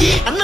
I'm